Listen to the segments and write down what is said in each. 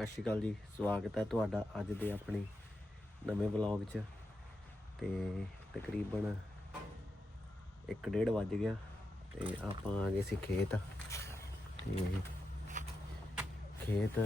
ਸਤਿ ਸ਼੍ਰੀ ਅਕਾਲ ਜੀ, ਸਵਾਗਤ ਹੈ ਤੁਹਾਡਾ ਅੱਜ ਦੇ ਆਪਣੇ ਨਵੇਂ ਵਲੌਗ 'ਚ। ਤੇ ਤਕਰੀਬਨ 1:30 ਵੱਜ ਗਿਆ ਤੇ ਆਪਾਂ ਆ ਗਏ ਸੀ ਖੇਤ। ਤੇ ਖੇਤ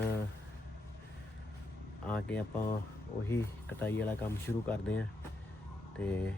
ਆ ਕੇ ਆਪਾਂ ਉਹੀ ਕਟਾਈ ਵਾਲਾ ਕੰਮ ਸ਼ੁਰੂ ਕਰਦੇ ਆਂ ਤੇ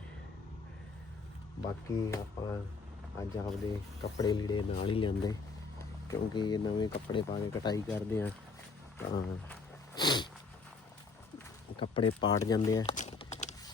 ਬਾਕੀ ਆਪਾਂ ਅੱਜ ਆਪਦੇ ਕੱਪੜੇ ਲੀੜੇ ਨਾਲ ਹੀ ਲਿਆਂਦੇ, ਕਿਉਂਕਿ ਨਵੇਂ ਕੱਪੜੇ ਪਾ ਕੇ ਕਟਾਈ ਕਰਦੇ ਆ ਤਾਂ ਕੱਪੜੇ ਪਾੜ ਜਾਂਦੇ ਆ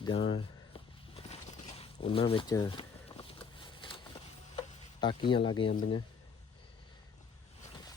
ਜਾਂ ਉਹਨਾਂ ਵਿੱਚ ਟਾਕੀਆਂ ਲੱਗ ਜਾਂਦੀਆਂ।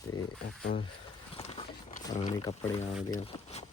ਤੇ ਆਪਾਂ ਪੁਰਾਣੇ ਕੱਪੜੇ ਆਪਦੇ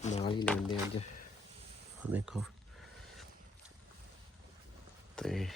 ਨਾਲ ਹੀ ਲੈਂਦੇ ਅੱਜ। ਦੇਖੋ। ਤੇ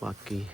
ਬਾਕੀ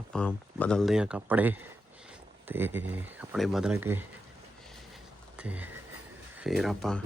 ਆਪਾਂ ਬਦਲਦੇ ਆ ਕੱਪੜੇ। ਤੇ ਕੱਪੜੇ ਬਦਲ ਕੇ ਤੇ ਫਿਰ ਆਪਾਂ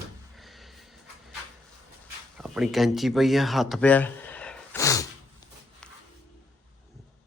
ਆਪਣੀ ਕੈਂਚੀ ਪਈ ਆ, ਹੱਥ ਪਿਆ।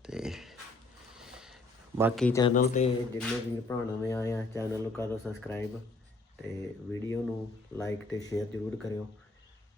ਤੇ ਬਾਕੀ ਚੈਨਲ ਤੇ ਜਿੰਨੇ ਵੀ ਭਰਾ ਨਵੇਂ ਆਏ ਆ ਚੈਨਲ ਨੂੰ ਕਰੋ ਸਬਸਕ੍ਰਾਈਬ ਤੇ ਵੀਡੀਓ ਨੂੰ ਲਾਈਕ ਤੇ ਸ਼ੇਅਰ ਜ਼ਰੂਰ ਕਰਿਓ।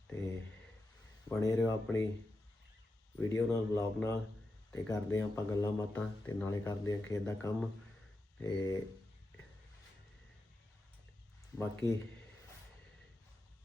ਤੇ ਬਣੇ ਰਹੋ ਆਪਣੀ ਵੀਡੀਓ ਨਾਲ ਬਲੌਗ ਨਾਲ ਤੇ ਕਰਦੇ ਹਾਂ ਆਪਾਂ ਗੱਲਾਂ ਬਾਤਾਂ ਤੇ ਨਾਲੇ ਕਰਦੇ ਹਾਂ ਖੇਤ ਦਾ ਕੰਮ। ਤੇ ਬਾਕੀ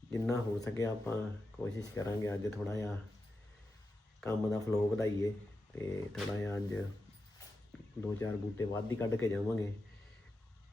ਜਿੰਨਾ ਹੋ ਸਕਿਆ ਆਪਾਂ ਕੋਸ਼ਿਸ਼ ਕਰਾਂਗੇ ਅੱਜ ਥੋੜਾ ਜਿਹਾ ਕੰਮ ਦਾ ਫਲੋ ਵਧਾਈਏ ਤੇ ਥੋੜਾ ਜਿਹਾ ਅੱਜ ਦੋ ਚਾਰ ਬੂਟੇ ਵੱਧ ਹੀ ਕੱਢ ਕੇ ਜਾਵਾਂਗੇ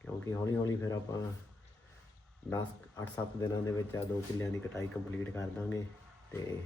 ਕਿਉਂਕਿ ਹੌਲੀ ਹੌਲੀ ਫਿਰ ਆਪਾਂ 10 8-7 ਦਿਨਾਂ ਦੇ ਵਿੱਚ ਆ ਦੋ ਕਿੱਲਿਆਂ ਦੀ ਕਟਾਈ ਕੰਪਲੀਟ ਕਰ ਦਾਂਗੇ ਤੇ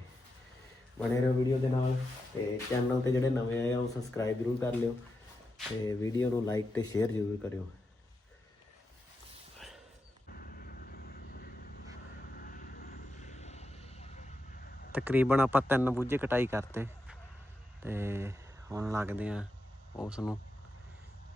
ਬਣੇ ਰਹੋ ਵੀਡੀਓ ਦੇ ਨਾਲ ਤੇ ਚੈਨਲ ਤੇ ਜਿਹੜੇ ਨਵੇਂ ਆਏ ਆ ਉਹ ਸਬਸਕ੍ਰਾਈਬ ਜ਼ਰੂਰ ਕਰ ਲਿਓ। ਤੇ ਵੀਡੀਓ ਨੂੰ ਲਾਈਕ ਤੇ ਸ਼ੇਅਰ ਜ਼ਰੂਰ ਕਰਿਓ। ਤਕਰੀਬਨ ਆਪਾਂ ਤਿੰਨ ਬੂਝੇ ਕਟਾਈ ਕਰਤੇ ਤੇ ਹੁਣ ਲੱਗਦੇ ਆ ਉਸ ਨੂੰ।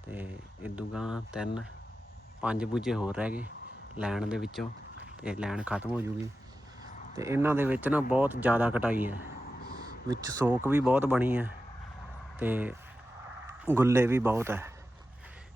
ਤੇ ਇਦੂਗਾ ਤਿੰਨ, ਪੰਜ ਬੂਝੇ ਹੋਰ ਰਹਿ ਗਏ ਲੈਣ ਦੇ ਵਿੱਚੋਂ ਤੇ ਲੈਣ ਖਤਮ ਹੋ ਜੂਗੀ। ਤੇ ਇਹਨਾਂ ਦੇ ਵਿੱਚ ਨਾ ਬਹੁਤ ਜ਼ਿਆਦਾ ਕਟਾਈ ਹੈ। ਵਿੱਚ ਸੋਕ ਵੀ ਬਹੁਤ ਬਣੀ ਹੈ ਤੇ ਗੁੱਲੇ ਵੀ ਬਹੁਤ ਹੈ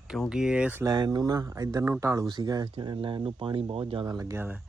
ਕਿਉਂਕਿ ਇਸ ਲਾਈਨ ਨੂੰ ਨਾ ਇਧਰ ਨੂੰ ਢਾਲੂ ਸੀਗਾ, ਇਸ ਲਾਈਨ ਨੂੰ ਪਾਣੀ ਬਹੁਤ ਜ਼ਿਆਦਾ ਲੱਗਿਆ ਹੋਇਆ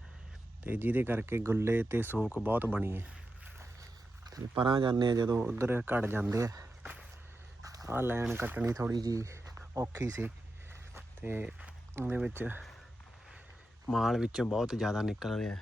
ਤੇ ਜਿਹਦੇ ਕਰਕੇ ਗੁੱਲੇ ਤੇ ਸੋਕ ਬਹੁਤ ਬਣੀ ਹੈ ਤੇ ਪਰਾਂ ਜਾਂਦੇ ਆ ਜਦੋਂ ਉਧਰ ਘਟ ਜਾਂਦੇ ਆ। ਆਹ ਲਾਈਨ ਕੱਟਣੀ ਥੋੜੀ ਜੀ ਔਖੀ ਸੀ। ਤੇ ਉਹਦੇ ਵਿੱਚ ਮਾਲ ਵਿੱਚੋਂ ਬਹੁਤ ਜ਼ਿਆਦਾ ਨਿਕਲ ਰਿਹਾ।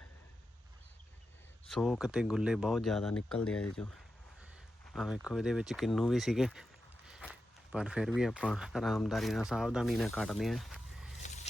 ਸੋਕ ਤੇ ਗੁੱਲੇ ਬਹੁਤ ਜ਼ਿਆਦਾ ਨਿਕਲਦੇ ਆ ਇਹ ਚੋਂ। ਆ ਵੇਖੋ, ਇਹਦੇ ਵਿੱਚ ਕਿੰਨੂ ਵੀ ਸੀਗੇ। ਪਰ ਫਿਰ ਵੀ ਆਪਾਂ ਆਰਾਮਦਾਰੀ ਨਾਲ ਸਾਵਧਾਨੀ ਨਾਲ ਕੱਟਦੇ ਆ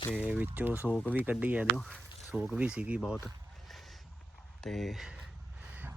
ਤੇ ਵਿੱਚੋਂ ਸੋਕ ਵੀ ਕੱਢੀ ਆ ਇਹਦੇ। ਸੋਕ ਵੀ ਸੀਗੀ ਬਹੁਤ। ਤੇ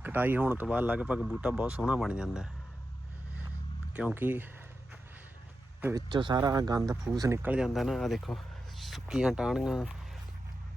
ਕਟਾਈ ਹੋਣ ਤੋਂ ਬਾਅਦ ਲਗਭਗ ਬੂਟਾ ਬਹੁਤ ਸੋਹਣਾ ਬਣ ਜਾਂਦਾ ਕਿਉਂਕਿ ਵਿੱਚੋਂ ਸਾਰਾ ਗੰਦ ਫੂਸ ਨਿਕਲ ਜਾਂਦਾ ਨਾ। ਆ ਦੇਖੋ, ਸੁੱਕੀਆਂ ਟਾਹਣੀਆਂ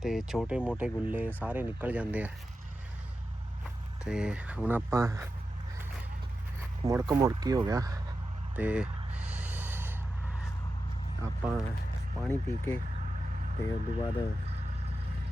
ਤੇ ਛੋਟੇ ਮੋਟੇ ਗੁੱਲੇ ਸਾਰੇ ਨਿਕਲ ਜਾਂਦੇ ਆ। ਤੇ ਹੁਣ ਆਪਾਂ ਮੁੜਕ ਮੁੜਕੀ ਹੋ ਗਿਆ। ਤੇ ਆਪਾਂ ਪਾਣੀ ਪੀ ਕੇ ਤੇ ਉਸ ਤੋਂ ਬਾਅਦ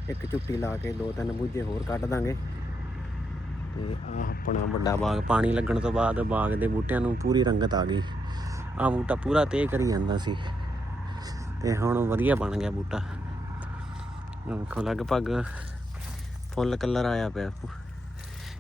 ਇੱਕ ਝੁੱਟੀ ਲਾ ਕੇ ਦੋ ਤਿੰਨ ਬੂਝੇ ਹੋਰ ਕੱਢ ਦਾਂਗੇ। ਤੇ ਆਹ ਆਪਣਾ ਵੱਡਾ ਬਾਗ, ਪਾਣੀ ਲੱਗਣ ਤੋਂ ਬਾਅਦ ਬਾਗ ਦੇ ਬੂਟਿਆਂ ਨੂੰ ਪੂਰੀ ਰੰਗਤ ਆ ਗਈ। ਆਹ ਬੂਟਾ ਪੂਰਾ ਤੇਹ ਕਰੀ ਜਾਂਦਾ ਸੀ। ਤੇ ਹੁਣ ਵਧੀਆ ਬਣ ਗਿਆ ਬੂਟਾ। ਦੇਖੋ, ਲਗਭਗ ਫੁੱਲ ਕਲਰ ਆਇਆ ਪਿਆ।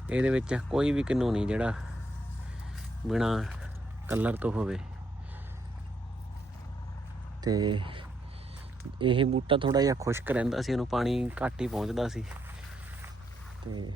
ਇਹਦੇ ਵਿੱਚ ਕੋਈ ਵੀ ਕਿੰਨੂ ਨਹੀਂ ਜਿਹੜਾ ਬਿਨਾ ਕਲਰ ਤੋਂ ਹੋਵੇ। ਤੇ ਇਹ ਬੂਟਾ ਥੋੜਾ ਜਿਹਾ ਖੁਸ਼ਕ ਰਹਿੰਦਾ ਸੀ, ਉਹਨੂੰ ਪਾਣੀ ਘੱਟ ਹੀ ਪਹੁੰਚਦਾ ਸੀ। ਤੇ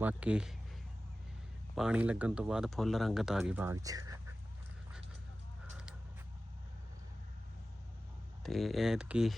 ਬਾਕੀ ਪਾਣੀ ਲੱਗਣ ਤੋਂ ਬਾਅਦ ਫੁੱਲ ਰੰਗਤ ਆ ਗਈ ਬਾਗ 'ਚ। ਤੇ ਐਤਕੀ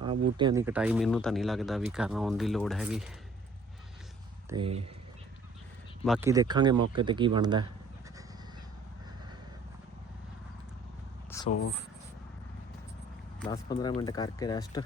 ਆ ਬੂਟਿਆਂ ਦੀ ਕਟਾਈ ਮੈਨੂੰ ਤਾਂ ਨਹੀਂ ਲੱਗਦਾ ਵੀ ਕਰਨ ਆਉਣ ਦੀ ਲੋੜ ਹੈਗੀ। ਤੇ ਬਾਕੀ ਦੇਖਾਂਗੇ ਮੌਕੇ ਤੇ ਕੀ ਬਣਦਾ। ਸੋ 10-15 ਮਿੰਟ ਕਰਕੇ ਰੈਸਟ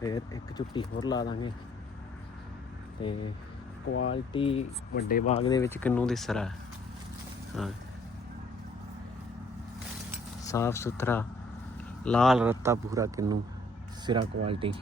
ਫਿਰ ਇੱਕ ਝੁੱਟੀ ਹੋਰ ਲਾ ਦਾਂਗੇ। ਤੇ ਕੁਆਲਿਟੀ ਵੱਡੇ ਬਾਗ ਦੇ ਵਿੱਚ ਕਿੰਨੂ ਦੀ ਸਰਾ ਹਾਂ। ਸਾਫ਼ ਸੁਥਰਾ, ਲਾਲ ਰੱਤਾ ਪੂਰਾ ਕਿੰਨੂ, ਸਿਰਾ ਕੁਆਲਿਟੀ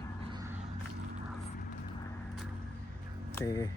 ਤੇ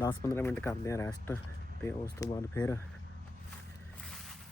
10-15 ਮਿੰਟ ਕਰਦੇ ਆ ਰੈਸਟ ਤੇ ਉਸ ਤੋਂ ਬਾਅਦ ਫਿਰ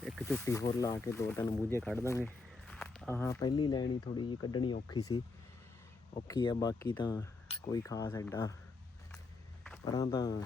ਇੱਕ ਝੁੱਟੀ ਹੋਰ ਲਾ ਕੇ ਦੋ ਤਿੰਨ ਬੂਝੇ ਕੱਢ ਦਾਂਗੇ। ਆਹ ਪਹਿਲੀ ਲੈਣੀ ਥੋੜੀ ਜਿਹੀ ਕੱਢਣੀ ਔਖੀ ਸੀ। ਔਖੀ ਆ, ਬਾਕੀ ਤਾਂ ਕੋਈ ਖਾਸ ਐਡਾ ਪਰਾਂ ਤਾਂ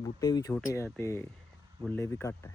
ਬੂਟੇ ਵੀ ਛੋਟੇ ਆ ਤੇ ਗੁੱਲੇ ਵੀ ਘੱਟ ਆ।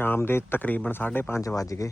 ਸ਼ਾਮ ਦੇ ਤਕਰੀਬਨ 5:30 ਵੱਜ ਗਏ।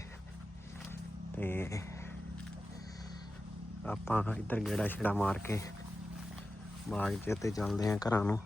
ਤੇ ਆਪਾਂ ਇੱਧਰ ਗੇੜਾ ਛੇੜਾ ਮਾਰ ਕੇ ਬਾਗ 'ਚ ਤੇ ਚੱਲਦੇ ਆਂ ਘਰਾਂ ਨੂੰ,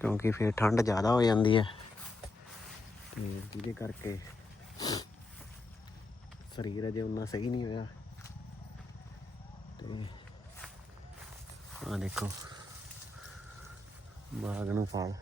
ਕਿਉਂਕਿ ਫਿਰ ਠੰਡ ਜ਼ਿਆਦਾ ਹੋ ਜਾਂਦੀ ਹੈ। ਤੇ ਜਿਹਦੇ ਕਰਕੇ ਸਰੀਰ ਅਜੇ ਉਨਾ ਸਹੀ ਨਹੀਂ ਹੋਇਆ। ਤੇ ਆ ਦੇਖੋ, ਬਾਗ ਨੂੰ ਫਾਲ।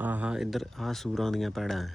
ਆਹਾ, ਇੱਧਰ ਆ ਸੂਰਾਂ ਦੀਆਂ ਪੈੜਾਂ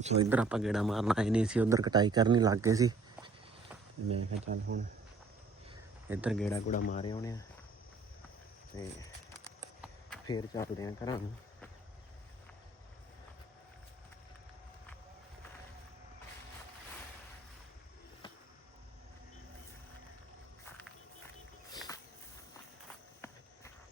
ਸੋ ਇੱਧਰ ਆਪਾਂ ਗੇੜਾ ਮਾਰਨ ਆਏ ਨਹੀਂ ਸੀ, ਉਧਰ ਕਟਾਈ ਕਰਨੀ ਲੱਗ ਗਏ ਸੀ। ਮੈਂ ਕਿਹਾ ਚੱਲ ਹੁਣ ਇੱਧਰ ਗੇੜਾ ਗੂੜਾ ਮਾਰੇ ਹੋਣੇ ਆ। ਤੇ ਫੇਰ ਚੱਲਦੇ ਆ ਘਰਾਂ ਨੂੰ।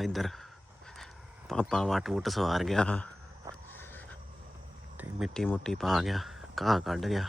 ਆ ਇੱਧਰ। ਪਾਪਾ ਵਟ ਵੁੱਟ ਸਵਾਰ ਗਿਆ ਹਾ। ਤੇ ਮਿੱਟੀ ਮੁੱਟੀ ਪਾ ਗਿਆ, ਘਾਹ ਕੱਢ ਗਿਆ।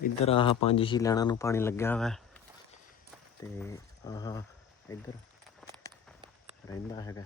ਇੱਧਰ ਆਹ ਪੰਜ ਛੇ ਲੈਣਾ ਨੂੰ ਪਾਣੀ ਲੱਗਿਆ ਹੋਇਆ ਤੇ ਆਹ ਇੱਧਰ ਰਹਿੰਦਾ ਹੈਗਾ।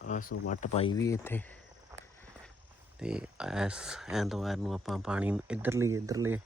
ਆਹ ਸੋ ਵੱਟ ਪਾਈ ਵੀ ਇੱਥੇ। ਤੇ ਐਸ ਐਤਵਾਰ ਨੂੰ ਆਪਾਂ ਪਾਣੀ ਇੱਧਰਲੀ ਇੱਧਰਲੇ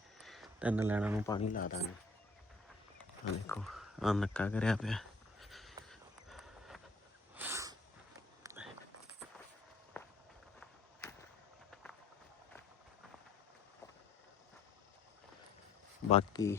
ਤਿੰਨ ਲੈਣਾ ਨੂੰ ਪਾਣੀ ਲਾ ਦਾਂਗੇ। ਆ ਦੇਖੋ ਆ ਨੱਕਾ ਕਰਿਆ ਪਿਆ। ਬਾਕੀ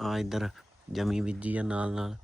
ਆ ਇੱਧਰ ਜਮੀ ਬੀਜੀ ਆ ਨਾਲ ਨਾਲ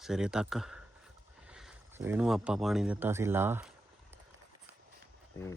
ਸਿਰੇ ਤੱਕ। ਇਹਨੂੰ ਆਪਾਂ ਪਾਣੀ ਦਿੱਤਾ ਸੀ ਲਾ। ਤੇ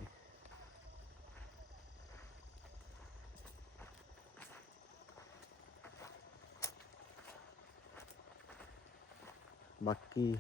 ਬਾਕੀ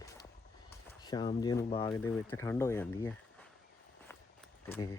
ਸ਼ਾਮ ਜੇ ਨੂੰ ਬਾਗ ਦੇ ਵਿੱਚ ਠੰਡ ਹੋ ਜਾਂਦੀ ਹੈ। ਤੇ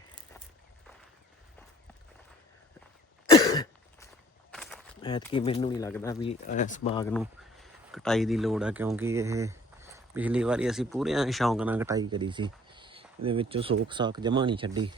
ਐਤਕੀ ਮੈਨੂੰ ਨਹੀਂ ਲੱਗਦਾ ਵੀ ਇਸ ਬਾਗ ਨੂੰ ਕਟਾਈ ਦੀ ਲੋੜ ਆ ਕਿਉਂਕਿ ਇਹ ਪਿਛਲੀ ਵਾਰੀ ਅਸੀਂ ਪੂਰੇ ਐਂ ਸ਼ੌਂਕ ਨਾਲ ਕਟਾਈ ਕਰੀ ਸੀ। ਇਹਦੇ ਵਿੱਚੋਂ ਸੋਕ ਸਾਕ ਜਮਾ ਨਹੀਂ ਛੱਡੀ।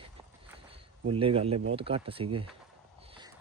ਗੁੱਲੇ ਗਾਲੇ ਬਹੁਤ ਘੱਟ ਸੀਗੇ।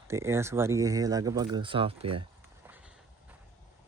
ਤੇ ਇਸ ਵਾਰੀ ਇਹ ਲਗਭਗ ਸਾਫ਼ ਪਿਆ ਹੈ।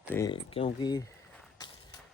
ਤੇ ਕਿਉਂਕਿ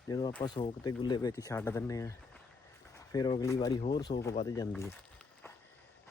ਜਦੋਂ ਆਪਾਂ ਸੋਕ ਤੇ ਗੁੱਲੇ ਵਿੱਚ ਛੱਡ ਦਿੰਨੇ ਆ ਫਿਰ ਅਗਲੀ ਵਾਰੀ ਹੋਰ ਸੋਕ ਵੱਧ ਜਾਂਦੀ ਹੈ।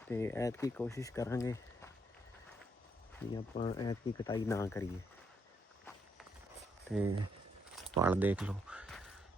ਤੇ ਐਤਕੀ ਕੋਸ਼ਿਸ਼ ਕਰਾਂਗੇ ਵੀ ਆਪਾਂ ਐਤਕੀ ਕਟਾਈ ਨਾ ਕਰੀਏ। ਤੇ ਫਲ ਦੇਖ ਲਓ।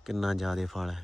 ਕਿੰਨਾ ਜ਼ਿਆਦਾ ਫਲ ਹੈ।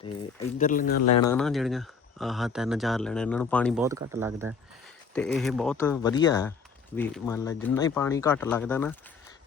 ਤੇ ਇਧਰਲੀਆਂ ਲੈਣਾ ਨਾ ਜਿਹੜੀਆਂ, ਆਹ ਤਿੰਨ ਚਾਰ ਲੈਣਾ, ਇਹਨਾਂ ਨੂੰ ਪਾਣੀ ਬਹੁਤ ਘੱਟ ਲੱਗਦਾ ਹੈ। ਤੇ ਇਹ ਬਹੁਤ ਵਧੀਆ ਹੈ ਵੀ ਮੰਨ ਲੈ ਜਿੰਨਾ ਹੀ ਪਾਣੀ ਘੱਟ ਲੱਗਦਾ ਨਾ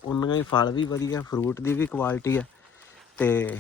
ਉਨਾ ਹੀ ਫਲ ਵੀ ਵਧੀਆ ਫਰੂਟ ਦੀ ਵੀ ਕੁਆਲਿਟੀ ਆ ਤੇ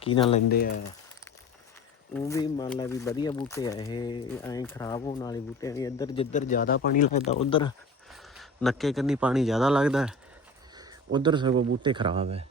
ਕੀ ਨਾ ਲੈਂਦੇ ਆ, ਉਹ ਵੀ ਮੰਨ ਲੈ ਵੀ ਵਧੀਆ ਬੂਟੇ ਆ, ਇਹ ਐਂ ਖਰਾਬ ਹੋਣ ਵਾਲੇ ਬੂਟੇ ਨਹੀਂ ਇੱਧਰ ਜਿੱਧਰ ਜ਼ਿਆਦਾ ਪਾਣੀ ਲੱਗਦਾ, ਉਧਰ ਨੱਕੇ ਕੰਨੀ ਪਾਣੀ ਜ਼ਿਆਦਾ ਲੱਗਦਾ ਉਧਰ ਸਗੋਂ ਬੂਟੇ ਖਰਾਬ ਹੈ।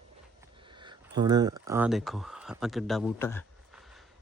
ਹੁਣ ਆਹ ਦੇਖੋ ਆ ਕਿੱਡਾ ਬੂਟਾ ਹੈ।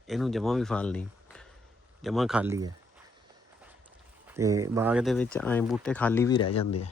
ਇਹਨੂੰ ਜਮਾਂ ਵੀ ਫਲ ਨਹੀਂ, ਜਮਾਂ ਖਾਲੀ ਹੈ। ਤੇ ਬਾਗ ਦੇ ਵਿੱਚ ਐਂ ਬੂਟੇ ਖਾਲੀ ਵੀ ਰਹਿ ਜਾਂਦੇ ਆ।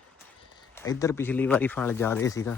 ਇੱਧਰ ਪਿਛਲੀ ਵਾਰੀ ਫਲ ਜ਼ਿਆਦੇ ਸੀਗਾ।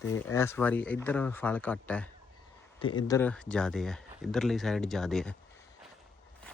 ਤੇ ਇਸ ਵਾਰੀ ਇੱਧਰ ਫਲ ਘੱਟ ਹੈ ਤੇ ਇੱਧਰ ਜ਼ਿਆਦੇ ਹੈ। ਇੱਧਰਲੀ ਸਾਈਡ ਜ਼ਿਆਦੇ ਹੈ।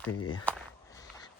ਤੇ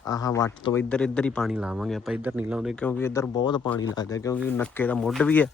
ਆਹ ਵੱਟ ਤੋਂ ਇੱਧਰ ਇੱਧਰ ਹੀ ਪਾਣੀ ਲਾਵਾਂਗੇ ਆਪਾਂ। ਇੱਧਰ ਨਹੀਂ ਲਾਉਂਦੇ ਕਿਉਂਕਿ ਇੱਧਰ ਬਹੁਤ ਪਾਣੀ ਲੱਗਦਾ ਕਿਉਂਕਿ ਨੱਕੇ ਦਾ ਮੁੱਢ ਵੀ ਹੈ।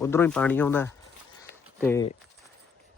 ਉਧਰੋਂ ਹੀ ਪਾਣੀ ਆਉਂਦਾ ਤੇ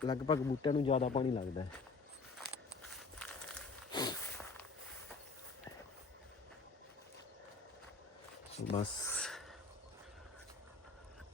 ਲਗਭਗ ਬੂਟਿਆਂ ਨੂੰ ਜ਼ਿਆਦਾ ਪਾਣੀ ਲੱਗਦਾ ਹੈ। ਬਸ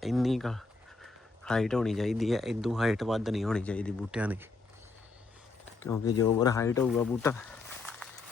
ਇੰਨੀ ਕਾ ਹਾਈਟ ਹੋਣੀ ਚਾਹੀਦੀ ਹੈ ਇਦੋਂ ਹਾਈਟ ਵੱਧ ਨਹੀਂ ਹੋਣੀ ਚਾਹੀਦੀ ਬੂਟਿਆਂ ਦੀ। ਕਿਉਂਕਿ ਜੇ ਓਵਰ ਹਾਈਟ ਹੋਊਗਾ ਬੂਟਾ,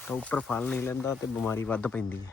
ਤਾਂ ਉੱਪਰ ਫਲ ਨਹੀਂ ਲੈਂਦਾ ਤੇ ਬਿਮਾਰੀ ਵੱਧ ਪੈਂਦੀ ਹੈ।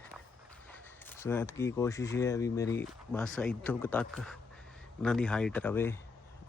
ਸੋ ਐਤਕੀ ਕੋਸ਼ਿਸ਼ ਇਹ ਹੈ ਵੀ ਮੇਰੀ ਬਸ ਇੱਥੋਂ ਤੱਕ ਇਹਨਾਂ ਦੀ ਹਾਈਟ ਰਵੇ।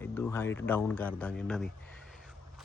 ਇਦੋਂ ਹਾਈਟ ਡਾਊਨ ਕਰ ਦਾਂਗੇ ਇਹਨਾਂ ਦੀ।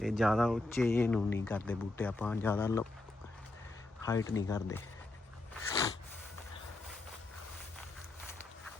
ਇਹ ਜ਼ਿਆਦਾ ਉੱਚੇ ਨੂੰ ਨਹੀਂ ਕਰਦੇ ਬੂਟੇ, ਆਪਾਂ ਜ਼ਿਆਦਾ ਹਾਈਟ ਨਹੀਂ ਕਰਦੇ।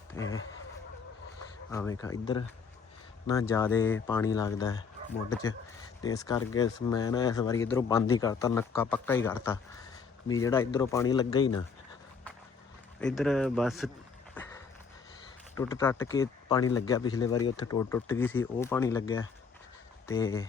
ਤੇ ਆ ਵੇਖਾ, ਇੱਧਰ ਨਾ ਜ਼ਿਆਦੇ ਪਾਣੀ ਲੱਗਦਾ ਹੈ ਮੁੱਢ 'ਚ। ਤੇ ਇਸ ਕਰਕੇ ਮੈਂ ਨਾ ਇਸ ਵਾਰੀ ਇਧਰੋਂ ਬੰਦ ਹੀ ਕਰਤਾ, ਨੱਕਾ ਪੱਕਾ ਹੀ ਕਰਤਾ। ਵੀ ਜਿਹੜਾ ਇਧਰੋਂ ਪਾਣੀ ਲੱਗਾ ਹੀ ਨਾ। ਇੱਧਰ ਬਸ ਟੁੱਟ ਟੱਟ ਕੇ ਪਾਣੀ ਲੱਗਿਆ। ਪਿਛਲੇ ਵਾਰੀ ਉੱਥੇ ਟੁੱਟ ਟੁੱਟ ਗਈ ਸੀ, ਉਹ ਪਾਣੀ ਲੱਗਿਆ। ਤੇ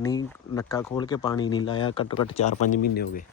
ਨਹੀਂ ਨੱਕਾ ਖੋਲ ਕੇ ਪਾਣੀ ਨਹੀਂ ਲਾਇਆ, ਘੱਟੋ ਘੱਟ 4-5 ਮਹੀਨੇ ਹੋ ਗਏ।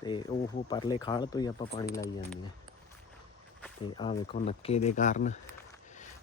ਤੇ ਉਹ ਪਰਲੇ ਖਾਲ ਤੋਂ ਹੀ ਆਪਾਂ ਪਾਣੀ ਲਾਈ ਜਾਂਦੇ ਆ ਤੇ ਆਹ ਵੇਖੋ ਨੱਕੇ ਦੇ ਕਾਰਨ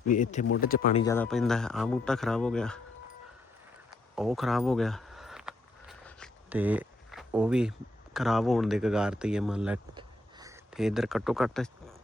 ਵੀ ਇੱਥੇ ਮੁੱਢ 'ਚ ਪਾਣੀ ਜ਼ਿਆਦਾ ਪੈਂਦਾ। ਹੈ ਆਹ ਬੂਟਾ ਖਰਾਬ ਹੋ ਗਿਆ। ਉਹ ਖਰਾਬ ਹੋ ਗਿਆ। ਤੇ ਉਹ ਵੀ ਖਰਾਬ ਹੋਣ ਦੇ ਕਗਾਰ ਤੇ ਹੀ ਹੈ ਮੰਨ ਲੈ। ਤੇ ਇਧਰ ਘੱਟੋ ਘੱਟ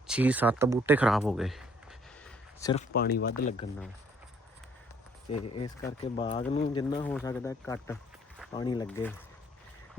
6-7 ਬੂਟੇ ਖਰਾਬ ਹੋ ਗਏ। ਸਿਰਫ ਪਾਣੀ ਵੱਧ ਲੱਗਣ ਨਾਲ। ਤੇ ਇਸ ਕਰਕੇ ਬਾਗ ਨੂੰ ਜਿੰਨਾ ਹੋ ਸਕਦਾ ਘੱਟ ਪਾਣੀ ਲੱਗੇ।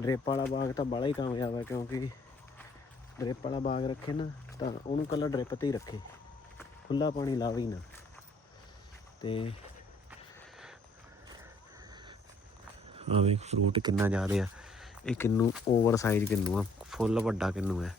ਡ੍ਰਿਪ ਵਾਲਾ ਬਾਗ ਤਾਂ ਬੜਾ ਹੀ ਕਾਮਯਾਬ ਹੈ ਕਿਉਂਕਿ ਡ੍ਰਿਪ ਵਾਲਾ ਬਾਗ ਰੱਖੇ ਨਾ, ਤਾਂ ਉਹਨੂੰ ਕੱਲਾ ਡ੍ਰਿਪ ਤੇ ਹੀ ਰੱਖੇ। ਖੁੱਲਾ ਪਾਣੀ ਲਾਵੇ ਹੀ ਨਾ। ਤੇ ਆ ਫਰੂਟ ਕਿੰਨਾ ਜ਼ਿਆਦਾ ਆ। ਇਹ ਕਿੰਨੂ ਓਵਰ ਸਾਈਜ਼ ਕਿੰਨੂ ਆ। ਫੁੱਲ ਵੱਡਾ ਕਿੰਨੂ ਹੈ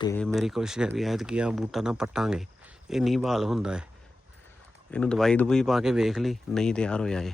ਤੇ ਮੇਰੀ ਕੋਸ਼ਿਸ਼ ਹੈ ਵੀ ਐਤ ਕੀ ਆ ਬੂਟਾ ਨਾ ਪੱਟਾਂਗੇ। ਇਹ ਨਹੀਂ ਬਾਲ ਹੁੰਦਾ ਹੈ ਇਹਨੂੰ ਦਵਾਈ ਦਵਾਈ ਪਾ ਕੇ ਵੇਖ ਲਈ, ਨਹੀਂ ਤਿਆਰ ਹੋਇਆ ਇਹ।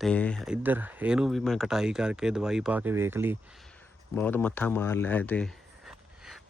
ਤੇ ਇੱਧਰ ਇਹਨੂੰ ਵੀ ਮੈਂ ਕਟਾਈ ਕਰਕੇ ਦਵਾਈ ਪਾ ਕੇ ਵੇਖ ਲਈ। ਬਹੁਤ ਮੱਥਾ ਮਾਰ ਲਿਆ ਤੇ।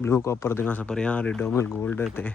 ਬਲੂ ਕਾਪਰ ਦੀਆਂ ਸਪਰੇਆਂ ਰਿਡੋਮਲ 골ਡ ਤੇ।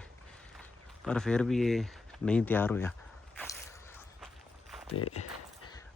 ਪਰ ਫਿਰ ਵੀ ਇਹ ਨਹੀਂ ਤਿਆਰ ਹੋਇਆ। ਤੇ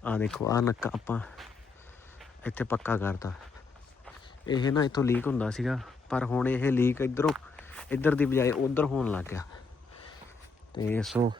ਆ ਦੇਖੋ ਆ ਨੱਕਾ ਆਪਾਂ ਇੱਥੇ ਪੱਕਾ ਕਰਤਾ। ਇਹ ਨਾ ਇੱਥੋਂ ਲੀਕ ਹੁੰਦਾ ਸੀਗਾ। ਪਰ ਹੁਣ ਇਹ ਲੀਕ ਇਧਰੋਂ, ਇੱਧਰ ਦੀ ਬਜਾਏ ਉਧਰ ਹੋਣ ਲੱਗ ਗਿਆ। ਤੇ ਸੋ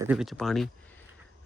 ਇਹਦੇ ਵਿੱਚ ਪਾਣੀ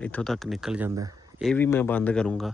ਇੱਥੋਂ ਤੱਕ ਨਿਕਲ ਜਾਂਦਾ। ਇਹ ਵੀ ਮੈਂ ਬੰਦ ਕਰੂੰਗਾ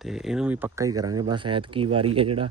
ਤੇ ਇਹਨੂੰ ਵੀ ਪੱਕਾ ਹੀ ਕਰਾਂਗੇ। ਬਸ ਐਤਕੀ ਵਾਰੀ ਹੈ ਜਿਹੜਾ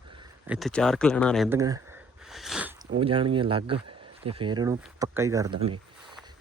ਇੱਥੇ ਚਾਰ ਕਲਾਣਾ ਰਹਿੰਦੀਆਂ, ਉਹ ਜਾਣਗੀਆਂ ਅਲੱਗ ਤੇ ਫਿਰ ਇਹਨੂੰ ਪੱਕਾ ਹੀ ਕਰ ਦਾਂਗੇ।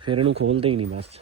ਫਿਰ ਇਹਨੂੰ ਖੋਲਦੇ ਹੀ ਨਹੀਂ ਬਸ।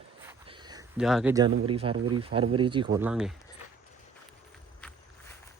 ਜਾ ਕੇ ਜਨਵਰੀ, ਫਰਵਰੀ ਫਰਵਰੀ 'ਚ ਹੀ ਖੋਲਾਂਗੇ।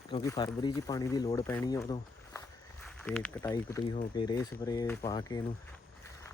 ਕਿਉਂਕਿ ਫਰਵਰੀ 'ਚ ਹੀ ਪਾਣੀ ਦੀ ਲੋੜ ਪੈਣੀ ਹੈ ਉਦੋਂ। ਤੇ ਕਟਾਈ ਕਟੂਈ ਹੋ ਕੇ ਰੇ ਸਪਰੇ ਪਾ ਕੇ ਇਹਨੂੰ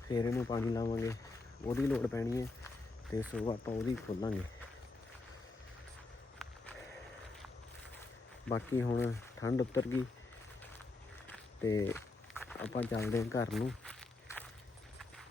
ਫਿਰ ਇਹਨੂੰ ਪਾਣੀ ਲਾਵਾਂਗੇ। ਉਹਦੀ ਲੋੜ ਪੈਣੀ ਹੈ ਤੇ ਸੋ ਆਪਾਂ ਉਹਦੀ ਖੋਲਾਂਗੇ। ਬਾਕੀ ਹੁਣ ਠੰਡ ਉਤਰ ਗਈ ਤੇ ਆਪਾਂ ਚੱਲਦੇ ਹਾਂ ਘਰ ਨੂੰ।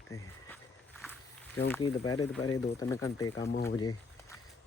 ਤੇ ਕਿਉਂਕਿ ਦੁਪਹਿਰੇ ਦੁਪਹਿਰੇ 2-3 ਘੰਟੇ ਕੰਮ ਹੋ ਜੇ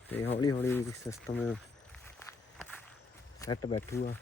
ਤੇ ਹੌਲੀ ਹੌਲੀ ਸਿਸਟਮ ਸੈੱਟ ਬੈਠੂਗਾ।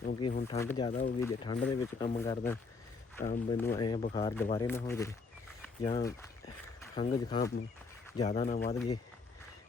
ਕਿਉਂਕਿ ਹੁਣ ਠੰਡ ਜ਼ਿਆਦਾ ਹੋ ਗਈ, ਜੇ ਠੰਡ ਦੇ ਵਿੱਚ ਕੰਮ ਕਰਦਾ, ਤਾਂ ਮੈਨੂੰ ਐ ਬੁਖਾਰ ਦੁਬਾਰੇ ਨਾ ਹੋ ਜਾਵੇ ਜਾਂ ਖੰਘ ਜ਼ੁਕਾਮ ਜ਼ਿਆਦਾ ਨਾ ਵੱਧ ਜੇ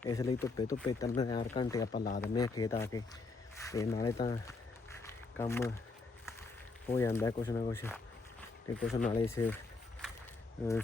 ਇਸ ਲਈ ਧੁੱਪੇ ਧੁੱਪੇ ਤਿੰਨ ਚਾਰ ਘੰਟੇ ਆਪਾਂ ਲਾ ਦਿੰਦੇ ਆ ਖੇਤ ਆ ਕੇ ਤੇ ਨਾਲੇ ਤਾਂ ਕੰਮ ਹੋ ਜਾਂਦਾ ਕੁਛ ਨਾ ਕੁਛ ਤੇ ਕੁਛ ਨਾਲੇ ਇਸ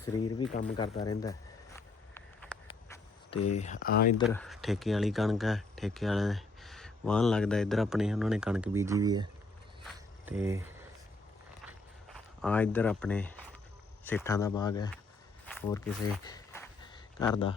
ਸਰੀਰ ਵੀ ਕੰਮ ਕਰਦਾ ਰਹਿੰਦਾ ਹੈ। ਤੇ ਆ ਇੱਧਰ ਠੇਕੇ ਵਾਲੀ ਕਣਕ ਹੈ, ਠੇਕੇ ਵਾਲੇ ਵਾਹਨ ਲੱਗਦਾ ਇੱਧਰ ਆਪਣੇ, ਉਹਨਾਂ ਨੇ ਕਣਕ ਬੀਜੀ ਵੀ ਹੈ। ਤੇ ਆ ਇੱਧਰ ਆਪਣੇ ਸੇਠਾਂ ਦਾ ਬਾਗ ਹੈ, ਹੋਰ ਕਿਸੇ ਘਰ ਦਾ।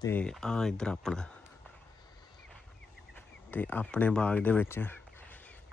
ਤੇ ਆ ਇੱਧਰ ਆਪਣਾ। ਤੇ ਆਪਣੇ ਬਾਗ ਦੇ ਵਿੱਚ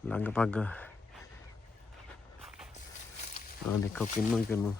ਲਗਭਗ ਆ ਦੇਖੋ ਕਿੰਨੂ ਹੀ ਕਿੰਨੂ।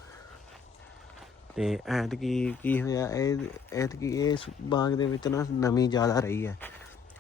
ਤੇ ਐਤਕੀ ਕੀ ਹੋਇਆ, ਇਹ, ਐਤਕੀ ਇਸ ਬਾਗ ਦੇ ਵਿੱਚ ਨਾ ਨਵੀਂ ਜ਼ਿਆਦਾ ਰਹੀ ਹੈ।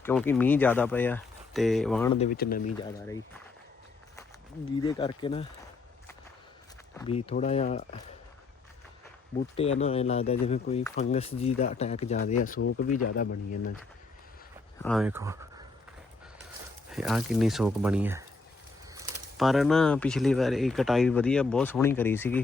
ਕਿਉਂਕਿ ਮੀਂਹ ਜ਼ਿਆਦਾ ਪਿਆ ਤੇ ਵਾਹਣ ਦੇ ਵਿੱਚ ਨਮੀ ਜ਼ਿਆਦਾ ਰਹੀ। ਜਿਹਦੇ ਕਰਕੇ ਨਾ ਵੀ ਥੋੜਾ ਜਿਹਾ ਬੂਟੇ ਆ ਨਾ, ਐ ਲੱਗਦਾ ਜਿਵੇਂ ਕੋਈ ਫੰਗਸ ਜੀ ਦਾ ਅਟੈਕ ਜ਼ਿਆਦਾ ਆ, ਸੋਕ ਵੀ ਜ਼ਿਆਦਾ ਬਣੀ ਇਹਨਾਂ 'ਚ। ਆ ਵੇਖੋ ਆ ਕਿੰਨੀ ਸੋਕ ਬਣੀ ਹੈ ਪਰ ਨਾ ਪਿਛਲੀ ਵਾਰ ਇਹ ਕਟਾਈ ਵਧੀਆ, ਬਹੁਤ ਸੋਹਣੀ ਕਰੀ ਸੀਗੀ।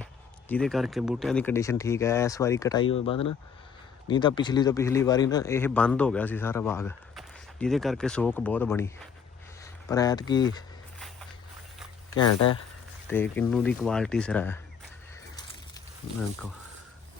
ਜਿਹਦੇ ਕਰਕੇ ਬੂਟਿਆਂ ਦੀ ਕੰਡੀਸ਼ਨ ਠੀਕ ਹੈ ਇਸ ਵਾਰੀ ਕਟਾਈ ਹੋਏ ਬਾਅਦ ਨਾ, ਨਹੀਂ ਤਾਂ ਪਿਛਲੀ ਤੋਂ ਪਿਛਲੀ ਵਾਰੀ ਨਾ ਇਹ ਬੰਦ ਹੋ ਗਿਆ ਸੀ ਸਾਰਾ ਬਾਗ। ਜਿਹਦੇ ਕਰਕੇ ਸੋਕ ਬਹੁਤ ਬਣੀ। ਪਰ ਐਤਕੀ ਘੈਂਟ ਹੈ ਤੇ ਕਿੰਨੂ ਦੀ ਕੁਆਲਿਟੀ ਸਿਰਾ ਹੈ। ਦੇਖੋ,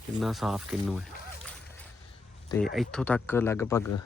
ਕਿੰਨਾ ਸਾਫ਼ ਕਿੰਨੂ ਹੈ। ਤੇ ਇੱਥੋਂ ਤੱਕ ਲਗਭਗ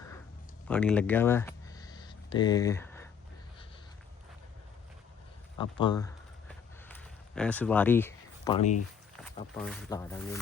ਪਾਣੀ ਲੱਗਿਆ ਹੋਇਆ ਹੈ। ਤੇ ਆਪਾਂ ਇਸ ਵਾਰੀ ਪਾਣੀ ਆਪਾਂ ਲਾ ਦਾਂਗੇ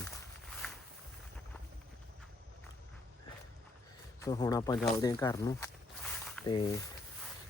ਸੋ ਹੁਣ ਆਪਾਂ ਚੱਲਦੇ ਹਾਂ ਘਰ ਨੂੰ। ਤੇ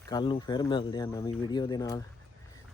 ਕੱਲ ਨੂੰ ਫਿਰ ਮਿਲਦੇ ਆ ਨਵੀਂ ਵੀਡੀਓ ਦੇ ਨਾਲ।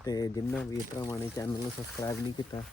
ਤੇ ਜਿੰਨਾ ਵੀ ਭਰਾਵਾਂ ਨੇ ਚੈਨਲ ਨੂੰ ਸਬਸਕ੍ਰਾਈਬ ਨਹੀਂ ਕੀਤਾ,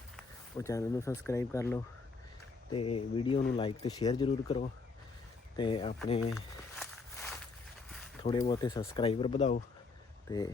ਉਹ ਚੈਨਲ ਨੂੰ ਸਬਸਕ੍ਰਾਈਬ ਕਰ ਲਓ ਤੇ ਵੀਡੀਓ ਨੂੰ ਲਾਈਕ ਤੇ ਸ਼ੇਅਰ ਜ਼ਰੂਰ ਕਰੋ ਤੇ ਆਪਣੇ ਥੋੜੇ ਬਹੁਤੇ ਸਬਸਕ੍ਰਾਈਬਰ ਵਧਾਓ ਤੇ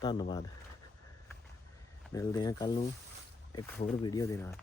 ਧੰਨਵਾਦ। ਮਿਲਦੇ ਹਾਂ ਕੱਲ ਨੂੰ ਇੱਕ ਹੋਰ ਵੀਡੀਓ ਦੇ ਨਾਲ।